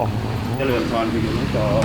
อ๋อเจริญพรไปอยู่ทั้งสอง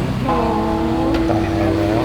ตายแล้ว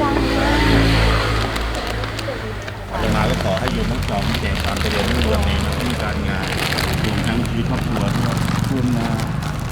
จังเลยอาตมาก็ขอให้โยมทั้งสองมีแต่ความเจริญรุ่งเรืองในหน้าที่การงานรวมทั้งชีวิตครอบครัวด้วยคุณนะ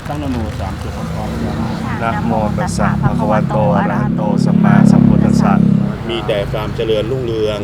ตั้งนโมสามจบพร้อมๆกันนะโมตัสสะภะคะวะโตอะระหะโตสัมมาสัมพุทธัสสะมีแต่ความเจริญรุ่งเรือง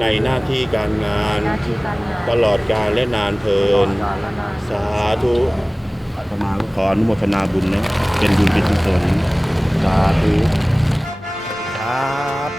ในหน้าที่การงานหน้าที่การงานตลอดกาลและนานเพลิน สาธุอาตมาก็ ขออนุโมทนาบุญนะเป็นบุญเป็นกุศลสาธุครับ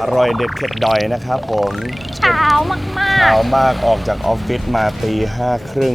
อร่อยเด็ดเผ็ดดอยนะครับผมเช้ามากเช้ามากออกจากออฟฟิศมาตีห้าครึ่ง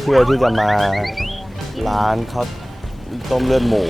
เพื่อที่จะมาร้านเขาวต้มเลือดหมู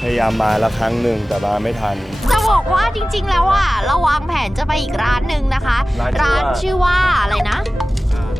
พยายามมาแล้วครั้งหนึ่งแต่มาไม่ทันๆจะบอกว่าจริง ๆ แล้วอะเราวางแผนจะไปอีกร้านหนึ่งนะคะ ร้านชื่อว่าร้านชื่อว่าอะไรนะ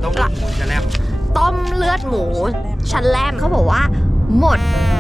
ต้มเลือดหมูชะแลมต้มเลือดหมูชั้นแรมเขาบอกว่า หมด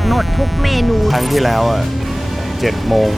หมดทุกเมนู ครั้งที่แล้วอะเจ็ดโมง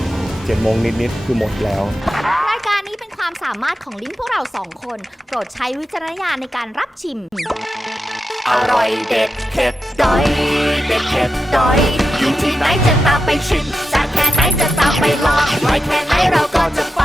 เจ็ดโมงนิดๆคือหมดแล้ว รายการนี้เป็นความสามารถของลิ้นพวกเราสองคน โปรดใช้วิจารณญาณในการรับชิม อร่อยเด็ดเผ็ดดอย เด็ดเผ็ดดอย อยู่ที่ไหนจะตามไปชิมจากแค่ไหนจะตามไปลองไว้แค่ไหนเราก็จะไป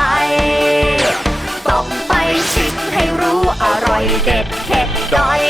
ต้องไปชิมให้รู้อร่อยเด็ดเผ็ดดอย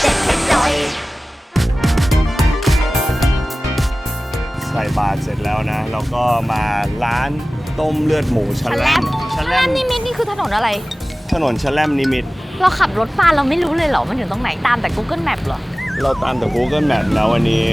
เด็ดเผ็ดดอย ใส่บาตรเสร็จแล้วนะ เราก็มาร้านต้มเลือดหมูชะชะแลแลมมชะชะแลแลมมนิมิตนี่คือถนนอะไร ถนนชะแลมนิมิตรเราขับรถมาเราไม่รู้เลยเหรอ มันอยู่ตรงไหนตามแต่ Google Map เหรอ เราตามแต่ Google Map นะวันนี้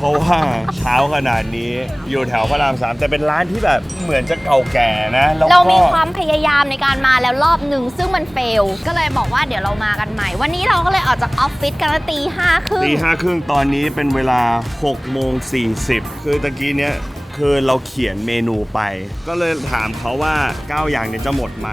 เพราะว่าเช้าขนาดนี้อยู่แถวพระรามสามแต่เป็นร้านที่แบบเหมือนจะเก่าแก่นะแล้วเราก็มีความพยายามในการมาแล้วรอบหนึ่งซึ่งมันเฟล ก็เลยบอกว่าเดี๋ยวเรามากันใหม่ วันนี้เราก็เลยออกจากออฟฟิศกันตีห้าครึ่งตีห้าครึ่งตอนนี้เป็นเวลา6โมง40 คือตะกี้เนี้ยคือเราเขียนเมนูไป ก็เลยถามเขาว่า 9 อย่างเนี่ยจะหมดไหม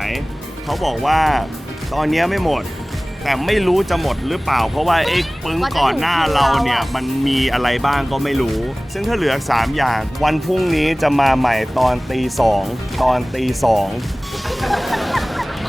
เขาบอกว่าตอนเนี้ยไม่หมด แต่ไม่รู้จะหมดหรือเปล่า เพราะว่าไอ้ปึ้งก่อนหน้าเราเนี่ยมันมีอะไรบ้างก็ไม่รู้ ซึ่งถ้าเหลือ 3 อย่าง วันพรุ่งนี้จะมาใหม่ตอนตีสองตอนตีสอง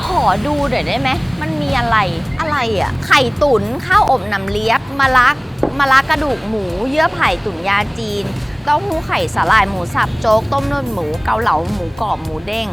ขอดูหน่อยได้ไหม มันมีอะไร อะไรอะ ไข่ตุ๋นข้าวอบน้ำเลียบมะลักมะลักกระดูกหมู เยื่อไผ่ตุ๋นยาจีน เต้าหู้ไข่สาหร่ายหมูสับโจ๊กต้มเลือดหมู เกาเหลาหมูกรอบหมูเด้ง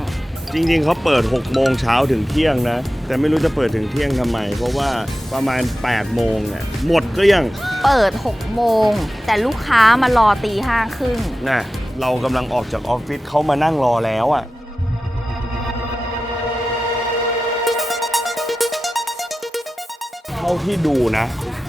จริงๆเขาเปิด 6 โมงเช้าถึงเที่ยงนะ แต่ไม่รู้จะเปิดถึงเที่ยงทำไม เพราะว่าประมาณ 8 โมงเนี่ยหมดเกลี้ยงเปิด 6 โมง แต่ลูกค้ามารอตีห้าครึ่ง นะเรากำลังออกจากออฟฟิศเขามานั่งรอแล้วอะ่ะ เท่าที่ดูนะ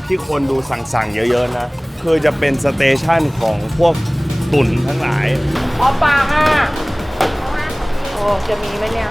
ที่คนดูสั่งๆ เยอะๆนะ คือจะเป็นสเตชันของพวกตุ่นทั้งหลายอ๋อปลาห้า โอ้จะมีไหมเนี่ย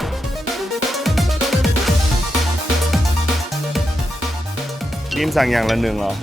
ทีมสั่งอย่างละหนึ่งเหรอ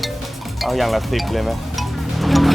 เอาอย่างละสิบเลยไหม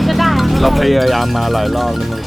ก็ได้เราพยายามมาหลายรอบแล้วมึง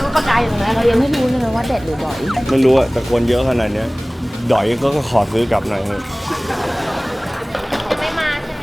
รู้ประกายอย่างไรเรายังไม่รู้เลยนะว่าเด็ดหรือดอยไม่รู้อะแต่คนเยอะขนาดเนี้ยดอยก็ขอซื้อกลับหน่อยเถอะไม่มาใช่ไหม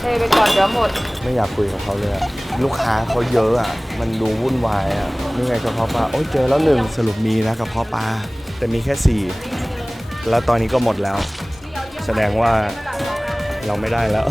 เทไปก่อนเดี๋ยวหมด ไม่อยากคุยกับเขาเลยอะลูกค้าเขาเยอะอะ มันดูวุ่นวายอะนี่ไงกระเพาะปลาโอ้ยเจอแล้วหนึ่งสรุปมีนะกระเพาะปลาแต่มีแค่สี่แล้วตอนนี้ก็หมดแล้ว แสดงว่าเราไม่ได้แล้ว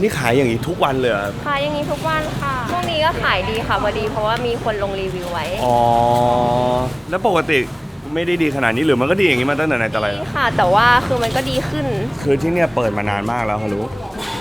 นนี้ขายอย่างนี้ทุกวันเลยเหรอขายอย่างนี้ทุกวันค่ะช่วงนี้ก็ขายดีค่ะพอดีเพราะว่ามีคนลงรีวิวไว้อ๋อ แล้วปกติไม่ได้ดีขนาดนี้หรือมันก็ดีอย่างนี้มาตั้งแต่ไหนแต่ไรแล้ว ค่ะ แต่ว่าคือมันก็ดีขึ้น คือที่เนี่ยเปิดมานานมากแล้วฮะรู้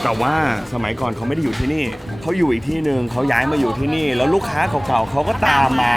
แต่ว่าสมัยก่อนเขาไม่ได้อยู่ที่นี่ เขาอยู่อีกที่หนึ่งเขาย้ายมาอยู่ที่นี่ แล้วลูกค้าเก่าๆเขาก็ตามมา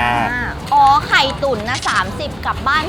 อ๋อ ไข่ตุ๋นนะ 30 กลับบ้าน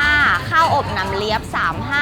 35 ข้าวอบน้ำเลียบ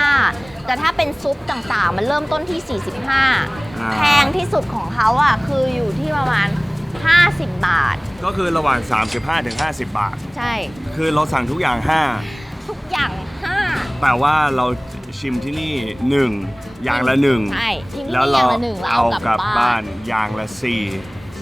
35 แต่ถ้าเป็นซุปต่างๆ มันเริ่มต้นที่ 45 แพงที่สุดของเขาอะคืออยู่ที่ประมาณ 50 บาท ก็คือระหว่าง 35ถึง50 บาท ใช่ คือเราสั่งทุกอย่าง ทุกอย่าง5แต่ว่าเราชิมที่นี่ 1 อย่างละ ใช่ที่1นี่แล้วอเราย่างละหนึ่งแล้วเอาเอากกลัลับบบ้าบ้านนอย่างละ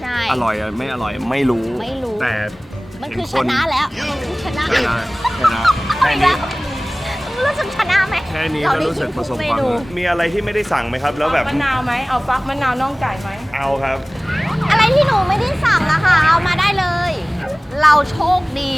ใช่ 4 อร่อยอะไม่อร่อยไม่รู้ ไม่รู้ แต่มันคือชเห็นะแล้วชนะชนะชนะแค่นี้ รู้สึกชนะไหม แค่นี้ก็รู้สึกประสบความรมีอะไรที่ไม่ได้สั่งไหมครับ แล้วแบบมะนาวไหมเอาฟักมะนาวน่องไก่ไหมเอาครับ อะไรที่หนูไม่ได้สั่งนะคะเอามาได้เลย เราโชคดี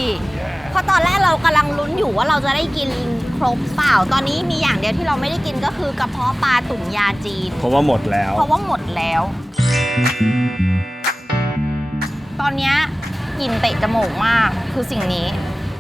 เพราะตอนแรกเรากำลังลุ้นอยู่ว่าเราจะได้กินครบเปล่า ตอนนี้มีอย่างเดียวที่เราไม่ได้กินก็คือกระเพาะปลาตุ๋นยาจีน เพราะว่าหมดแล้ว เพราะว่าหมดแล้ว ตอนเนี้ยกลิ่นเตะจมูกมากคือสิ่งนี้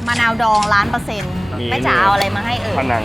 มะนาวดองล้านเปอร์เซ็นต์ไม่จะเเอาอะไรมาให้เอ่ย ผนัง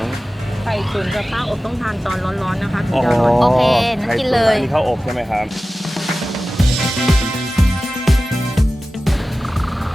ไข่ตุ๋นกับข้าวอบต้องทานตอนร้อนๆนะคะถึงอ๋อจะอร่อยโอเคงั้นกินเลยไข่ตุ๋อันนี้ข้าวอบใช่ไหมครับ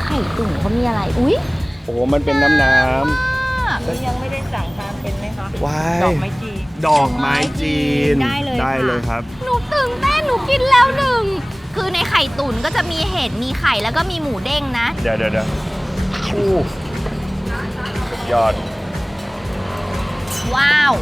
ไข่ตุ๋นเขามีอะไร อุ้ยโอ้โหมันเป็นน้ำน้ยังไม่ได้สั่งทานเป็นไหมคะำว้ายดอกไม้จีดอกไม้จีนได้เลยได้ค่ะ เลยครับ หนูตื่นเต้นหนูกินแล้วหนึ่ง คือในไข่ตุ๋นก็จะมีเห็ด มีไข่แล้วก็มีหมูเด้งนะ เดี๋ยวเดี๋ยวเดี๋ยวอู้สุดยอด ว้าว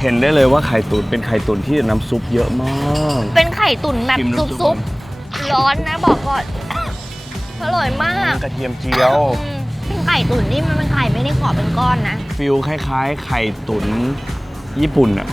เห็นได้เลยว่าไข่ตุ๋นเป็นไข่ตุ๋นที่น้ำซุปเยอะมากเป็นไข่ตุ๋นแบบชิมน้ำซุซุปปๆร้อนนะบอกก่อนอร่อยมากกระเทียมเจียวอืมเป็นไข่ตุ๋นนี่มันเป็นไข่ไม่ได้กรอบเป็นก้อนนะ ฟิลคล้ายๆ ไข่ตุ๋นญี่ปุ่นอะ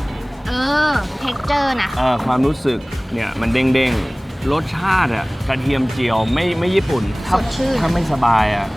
เออ เท็กเจอร์นะอ่าความรู้สึกเนี่ยมันเด้งๆรสชาติอะกระเทียมเจียวไม่ไม่ญี่ปุ่นถ้าสดชื่น ถ้าไม่สบายอะ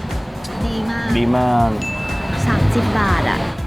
ดีมาก ดีมาก 30 บาทอะได้เด็ด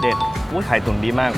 เด็ดอุ้ยไข่ตุ๋นดีมาก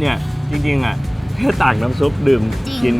เนี่ยจริงๆอะแค่ตักน้ำซุปดื่มจริง กิน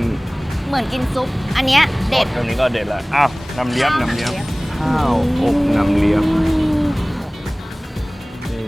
เหมือนกินซุป อันเนี้ยเด็ด ตรงนี้ก็เด็ดแล้วอ้าวน้ำเลียบน้ำเลียบข้าวข้าวอบน้ำเลียบอืมนี่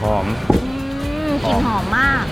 หอม อืมกลิ่นหอมมาก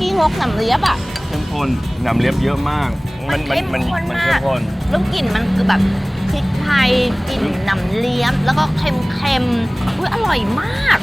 กี้งกหนำเลียบอะ เข้มข้นน้ำเลียบเยอะมาก มันมันมันเข้มข้นมันมากเข้มข้น แล้วกลิ่นมันคือแบบพริกไทยกลิ่นหนำเลียบแล้วก็เค็มๆอุ้ยอร่อยมาก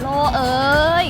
โลเอ้ย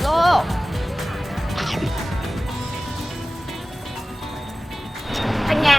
โลเป็นไง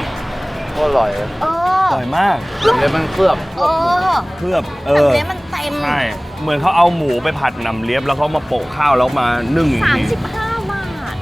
ก็อร่อยเอออร่อยมากแล้วมันเคลือบ เออเคลือบ เอหนำอเลียบมันเต็ม ใช่ เหมือนเขาเอาหมูไปผัดน้ำเลียบแล้วเขามาโปะข้าวแล้วมานึ่งอย่างนี้35 บาท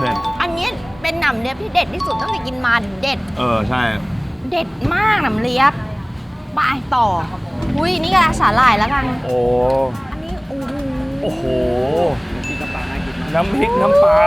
เด็ดอันเนี้ยเป็นหนำเลียบที่เด็ดที่สุดตั้งแต่กินมาเด็ด เออใช่ เด็ดมากหนำเลียบไปต่อ อุ้ยนี่ก็สาหร่ายแล้วกัน โอ้อันนี้โอ้โหโอ้โหน้ำพริกน้ำปลา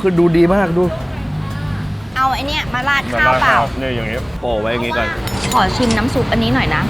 คือดูดีมากดูเอาไอเนี้ยมาราดข้าวเปล่าเนี่ยอย่างนี้โปะไว้อย่างนี้ก่อน ขอชิมน้ำซุปอันนี้หน่อยนะ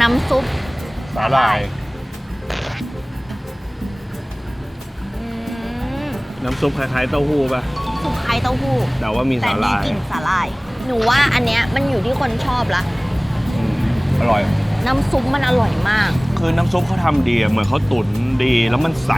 น้ำซุป สาหร่าย อืมน้ำซุปคล้ายๆเต้าหู้ป่ะซุปไข่เต้าหู้ แต่ว่ามีแต่สาหมีร่ายกลิ่นสาหร่าย หนูว่าอันเนี้ยมันอยู่ที่คนชอบละ อืมอร่อย น้ำซุปมันอร่อยมาก คือน้ำซุปเขาทำดีอะเหมือนเขาตุ๋นดีแล้วมันใส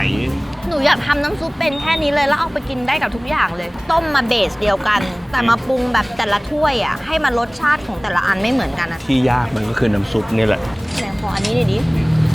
หนูอยากทำน้ำซุปเป็นแค่นี้เลยแล้วเอาไปกินได้กับทุกอย่างเลย ต้มมาเบสเดียวกัน แต่มาปรุงแบบแต่ละถ้วยอะให้มันรสชาติของแต่ละอันไม่เหมือนกันนะที่ยากมันก็คือน้ำซุปนี่แหละไหนขออันนี้หน่อยดิ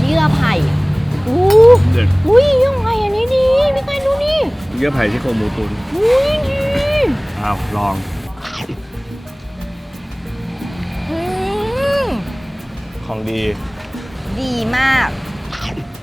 เยื่อไผ่อู้เด็ดอุ้ยเยื่อไผ่อันนี้ดีพี่กายดูนี่เยื่อไผ่ที่โครงหมูตุ๋นอุ้ยดีอ้าวลองอืมของดี ดีมากโอ้โ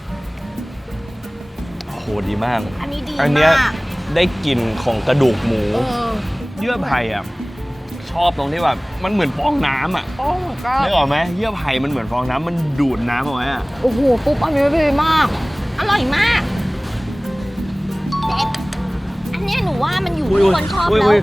หดีมาก อันนี้ดีอันเนี้ยมากได้กลิ่นของกระดูกหมู เออเยื่อไผ่อะชอบตรงที่แบบมันเหมือนฟองน้ำอะโอ้ก็นึกออกไหมเยื่อไผ่มันเหมือนฟองน้ำมันดูดน้ำเอาไว้อะโอ้โหปุ๊บอันนี้ดีมาก อร่อยมากเด็ดอันเนี้ยหนูว่ามันอยู่ที่คนชอบยแล้วย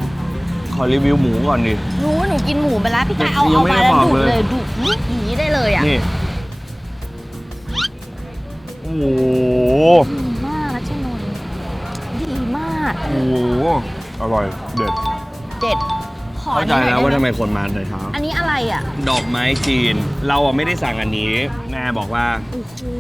ขอรีวิวหมูก่อนดิหนูว่าหนูกินหมูไปแล้วพี่กายเอายัเอางไม่มาแล้วได้บอกดูดเลยเลย ดูดอย่างนี้ได้เลยอะนี่โอ้โหากโอ้โหอร่อยเด็ดเด็ดขอเข้าใจอันนี้หน่แล้อวยว่าได้ทำไหมไมคนมาแต่เช้า อันนี้อะไรอะ ดอกไม้จีน เราอะไม่ได้สั่งอันนี้ แม่บอกว่า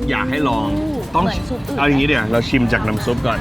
อยากให้ลองต้องเหมือนซุปอื่น เอาอย่างนี้เดี๋ยวเราชิมจากน้ำซุปก่อน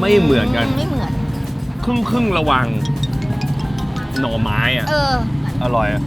ไม่เหมือนกัน ไม่เหมือน ครึ่งครึ่งๆระหวังหน่อไม้อะเออ อร่อยอะ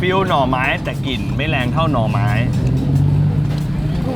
ฟิลหน่อไม้แต่กลิ่นไม่แรงเท่าหน่อไม้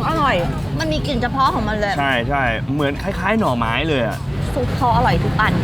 อร่อย มันมีกลิ่นเฉพาะของมันเลย ใช่ใช่เหมือนคล้าย ๆ หน่อไม้เลยอะซุปเขาอร่อยทุกอัน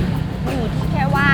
อยู่ที่แค่ว่า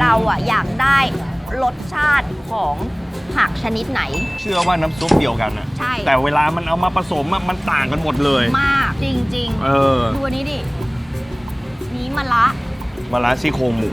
เราอะอยากได้รสชาติของผักชนิดไหน เชื่อว่าน้ำซุปเดียวกันอะใช่ แต่เวลามันเอามาผสมอะมันต่างกันหมดเลย มากจริงเออๆดูอันนี้ดิ นี้มะละ มาลาซี่โครงหมู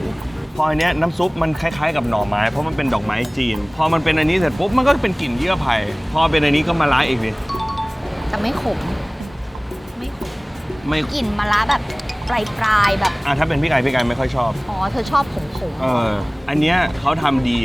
พออันเนี้ยน้ำซุปมันคล้ายๆกับหน่อไม้เพราะมันเป็นดอกไม้จีน พอมันเป็นอันนี้เสร็จปุ๊บมันก็เป็นกลิ่นเยื่อไผ่พอเป็นอันนี้ก็มาล้าอีกดิ แต่ไม่ขมไม่ขม ไม่กลิ่นมะระแบบปลายปลายๆแบบ อะถ้าเป็นพี่ไก่พี่ไก่ไม่ค่อยชอบ อ๋อ เธอชอบขมขมๆเออ อันเนี้ยเขาทำดี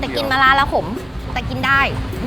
แต่กินมะระแล้วขม แต่กินได้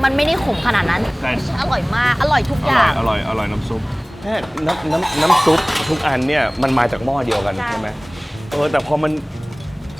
มันไม่ได้ขมขนาดนั้น แต่ อร่อยมาก อร่อยทุกออร่ย่าอยงอร่อยอร่อยน้ำซุปแค่น้ำน้ำน้ำซุปทุกอันเนี่ยมันมาจากหม้อเดียวกันใช่ ใช่ไหมเออแต่พอมัน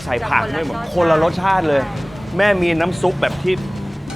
ใส่ผักด้วยแบบจะคคนนละละรรสสชาชาติติเลยใช่แม่มีน้ำซุปแบบที่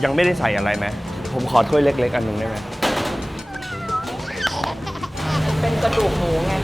ยังไม่ได้ใส่อะไรไหมผมขอถ้วยเล็ก ๆ อันหนึ่งได้ไหม กระดูกหมูไง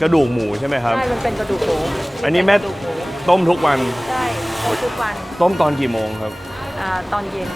กระดูกหมูใช่ไหมครับ ใช่มันเป็นกระดูกหมูอันนี้แม่กระดูกหมูต้มทุกวัน ใช่ใช้ทุกวันต้มตอนกี่โมงครับอ่าตอนเย็น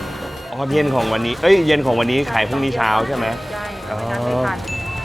อ๋อเย็นของวันนี้ เอ้ยเย็นของวันนี้ขายพรุ่งนี้เช้าใช่ไหม ใช่อ๋อ ไม่งั้นไม่ทัน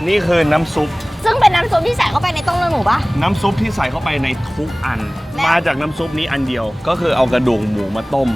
นี่คือน้ำซุป ซึ่งเป็นน้ำซุปที่ใส่เข้าไปในต้มเลือดหมูปะ น้ำซุปที่ใส่เข้าไปในทุกอัน และมาจากน้ำซุปนี้อันเดียว ก็คือเอากระดูกหมูมาต้ม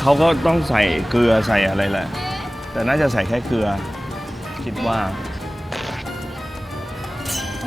เขาก็ต้องใส่เกลือใส่อะไรแหละ แต่น่าจะใส่แค่เกลือ คิดว่า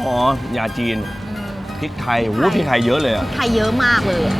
อ๋อยาจีนพริกไทยโอ้โหพริกไทยเยอะเลยอะไทยเยอะมากเลยอะ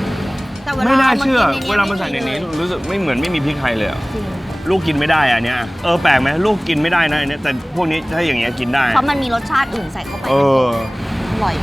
แต่เวลาไม่น่าเอาเชื่อกิเวลามันใส่ในนี้ไม่มีเลยรู้สึกไม่เหมือนไม่มีพริกไทยเลยอะจริงลูกกินไม่ได้อะเนี่ยเออแปลกไหมลูกกินไม่ได้นะอันเนี้ยแต่พวกนี้ถ้าอย่างเงี้ยกินได้ เพราะมันมีรสชาติอื่นใส่เข้าไปเอออร่อย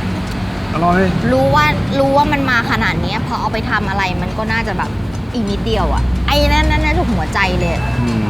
อร่อยรู้ว่ารู้ว่ามันมาขนาดเนี้ยพอเอาไปทำอะไรมันก็น่าจะแบบอีกนิดเดียวอะไอ้นั่นนั่นน่าจะหัวใจเลย อืม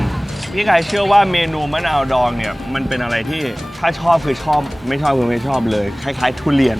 พี่ไก่เชื่อว่าเมนูมะนาวดองเนี่ยมันเป็นอะไรที่ถ้าชอบคือชอบไม่ชอบคือไม่ชอบเลย คล้าย ๆ ทุเรียน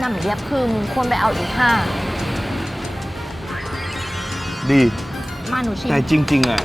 น้ำเลียบคือมึงควรไปเอาอีกห้าดี มาหนูชิมแต่จริง ๆอะ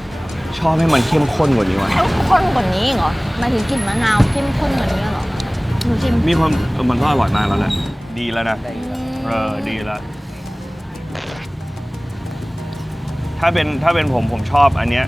ชอบให้มันเข้มข้นกว่านี้ว่ะเข้มข้นกว่านี้อีกเหรอหมายถึงกลิ่นมะนาวเข้มข้นกว่านี้เหรอหนูชิมมีความเออมันก็อร่อยมากแล้วแหละดีแล้วนะเออดีแล้ว ถ้าเป็นถ้าเป็นผมผมชอบอันเนี้ย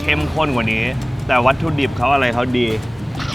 เข้มข้นกว่านี้ แต่วัตถุดิบเขาอะไรเขาดี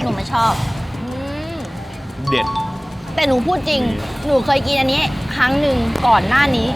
หนูไม่ชอบอืมเด็ด แต่หนูพูดจริง หนูเคยกินอันนี้ ครั้งหนึ่งก่อนหน้านี้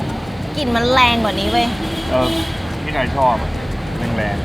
กลิ่นมันแรงกว่านี้เว้ยเออพี่ไก่ชอบแรง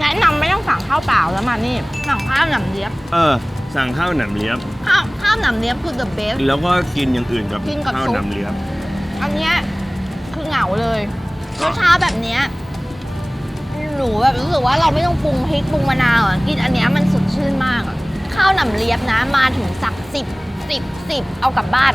แนะนำไม่ต้องสั่งข้าวเปล่าแล้วมานี่สั่งข้าวหนำเลียบๆเออ สั่งข้าวหนำเลียบ ข้าวข้าวหนำเลียบคือ the best แล้วก็กินอย่างอื่นกับกินกับข้าวซุป หนำเลียบ อันเนี้ยคือเหงาเลยก็ เช้าๆแบบเนี้ยหนูแบบรู้สึกว่าเราไม่ต้องปรุงพริกปรุงมะนาวอะกินอันเนี้ยมันสดชื่นมากอะข้าวหนำเลียบนะมาถึงสักสิบสิบสิบเอากลับบ้าน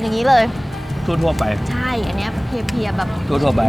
อย่างนี้เลย ทั่วๆไปใช่อันเนี้ยเพลียๆแบบทั่วๆไป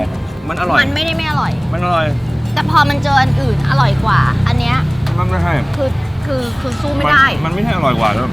มันอร่อย มันไม่ได้ไม่อร่อย มันอร่อย แต่พอมันเจออันอื่นอร่อยกว่า อันเนี้ยมันไม่ใช่คือคือคือสู้ไม่นได้มันไม่ใช่อร่อยกว่าแล้ว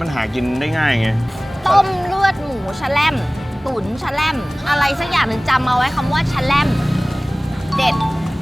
มันหากินได้ง่ายไง ต้มเลือดหมูชะแลม ตุ๋นชะแลมอะไรสักอย่างหนึ่งจำเอาไว้คำว่าชะแลมเด็ด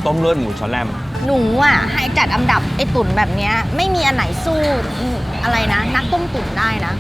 ต้มเลือดหมูชะแลมหนูอะให้จัดอันดับไอ้ตุ๋นแบบเนี้ยไม่มีอันไหนสู้อืมอะไรนะ นักต้มตุ๋นได้นะ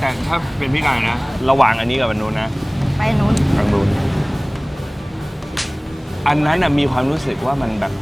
แต่ถ้าเป็นพี่กายนะ ระหว่างอันนี้กับอันนู้นนะ ไปอันนู้นทางนู้นอันนั้นน่ะมีความรู้สึกว่ามันแบบ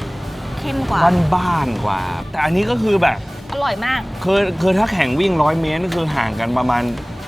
เข้มกว่าบ้านๆกว่า แต่อันนี้ก็คือแบบ อร่อยมาก คือคือถ้าแข่งวิ่งร้อยเมตรนี่คือห่างกันประมาณ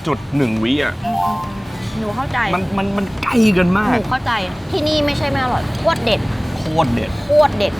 จุดหนึ่งวิอะอืมอืมอืม หนูเข้าใจมันมันมันใกล้กันมาหกนูเข้าใจที่นี่ไม่ใช่ไม่อร่อยโคตรเด็ดโคตรเด็ดโคตรเด็ด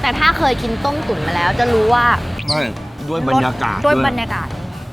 แต่ถ้าเคยกินต้มตุ๋นมาแล้วจะรู้ว่าไม่ด้วยบรรยากาศด้วยด้วยบรรยากาศ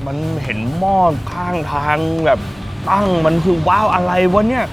มันเห็นหม้อข้างทางแบบตั้งมันคือว้าวอะไรวะเนี่ย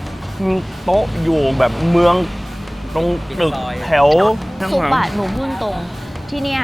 มีโต๊ะอยู่แบบเมืองตรงตึกแถวซุปอะหนูพูดตรงที่เนี่ย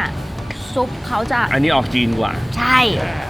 ซุปเขาจะอันนี้ออกจีนกว่า ใช่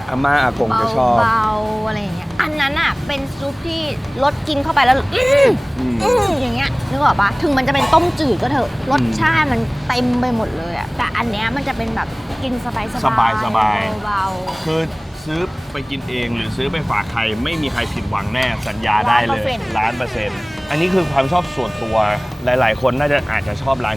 อาม่าอากงจะชอบ เบาๆอะไรอย่างเงี้ยอันนั้นอะเป็นซุปที่รสกินเข้าไปแล้วอื้ออืมอื้ออย่างเงี้ยนึกออกปะถึงมันจะเป็นต้มจืดก็เถอะรสชาติมันเต็มไปหมดเลยอะแต่อันเนี้ยมันจะเป็นแบบกินสบายๆสบายสบาย เบาคือซื้อไปกินเองหรือซื้อไปฝากใครไม่มีใครผิดหวังแน่สัญญาได้เลยล้านเปอร์เซ็นต์อันนี้คือความชอบส่วนตัวหลาย ๆ คนน่าจะอาจจะชอบร้าน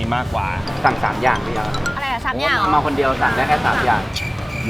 นี้มากกว่า สั่งสามอย่างพี่ครับๆอะไรอะ สามอย่างเหรมาอคนเดียวสั่งได้แค่สามอย่าง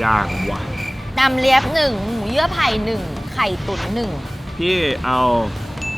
ยากว่ะดำเลียบหนึ่งหมูเยื่อไผ่หนึ่งไข่ตุ๋นหนึ่งพี่เอา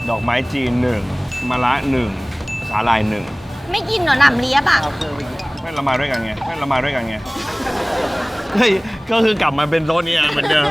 ดอกไม้จีนหนึ่งมะระหนึ่งสาหร่ายหนึ่งไม่กินเหรอดำเลียบอะไม่เรามาด้วยกันไงไม่เรามาด้วยกันไงเฮ้ยก็คือกลับมาเป็นโต๊ะนี้เหมือนเดิม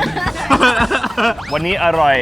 วันนี้อร่อย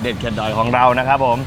เด็ดเข็ดดอยของเรานะครับผม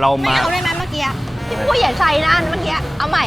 เราไม่มา เอาได้ไหมเมื่อกี้พี่ปุ้ยอย่าใส่นะอันเมื่อกี้เอาใหม่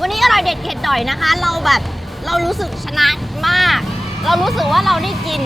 วันนี้อร่อยเด็ดเข็ดดอยนะคะ เราแบบเรารู้สึกชนะมาก เรารู้สึกว่าเราได้กิน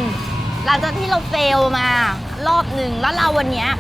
ลังจากที่เราเฟลมารอบหนึ่งแล้วเราวันเนี้ย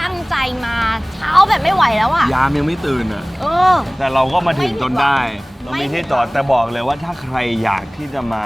ตั้งใจมาเช้าแบบไม่ไหวแล้วอะยามยังไม่ตื่นอะ เออ แต่เราก็มาถึงจนได้เราไม่มีผิที่ดหวังจอดแต่บอกเลยว่าถ้าใครอยากที่จะมา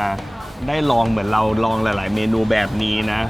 ได้ลองเหมือนเราลองหลาย ๆ เมนูแบบนี้นะ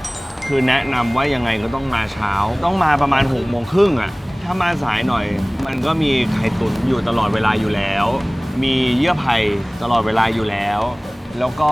คือแนะนำว่ายังไงก็ต้องมาเช้า ต้องมาประมาณ6กโมงครึ่งอะ ถ้ามาสายหน่อย มันก็มีไข่ตุ๋นอยู่ตลอดเวลาอยู่แล้ว มีเยื่อไผ่ตลอดเวลาอยู่แล้ว แล้วก็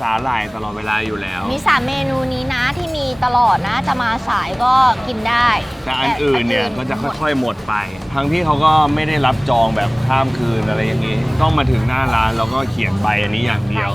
สาหร่ายตลอดเวลาอยู่แล้ว มีสามเมนูนี้นะที่มีตลอดนะ จะมาสายก็กินได้แต่อันอื่นเนี่ยก็จะค่อยๆหมดไป ทั้งที่เขาก็ไม่ได้รับจองแบบข้ามคืนอะไรอย่างนี้ ต้องมาถึงหน้าร้านแล้วก็เขียนใบอันนี้อย่างเดียว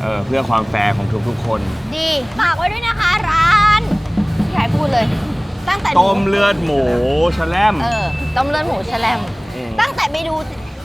เออเพื่อความแฟร์ของทุกๆคน ดีฝากไว้ด้วยนะคะร้านพี่ไายพูดเลย ตั้งแต่หนูต้มเลือดหมูชะแลม เออต้มเลือดหมูแชลม อืมตั้งแต่ไปดู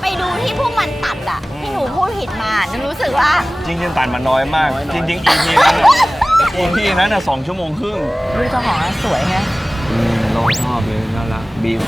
ไปดูที่พวกมันตัดอะที่หนูพูดผิดมาหนูรู้สึกว่า จริงๆตัดมาน้อยมากจริงๆ EP นั้นน่ะ EP นั้นน่ะสองชั่วโมงครึ่งลูกเจ้าของร้านสวยไงอืมโลชอบเลยน่ารักบีม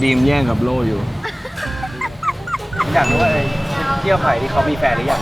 บีมแย่งกับโลอยู่ อยากรู้ว่าไอ้เที่ยวไผ่ที่เขามีแฟนหรือยัง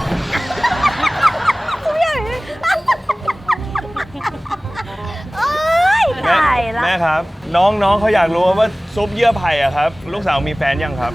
ม่ตายละแม่ครับ น้องน้องเขาอยากรู้ว่าซุปเยื่อไผ่อะครับ ลูกสาวมีแฟนยังครับ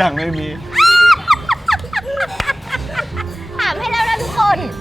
ยังไม่มี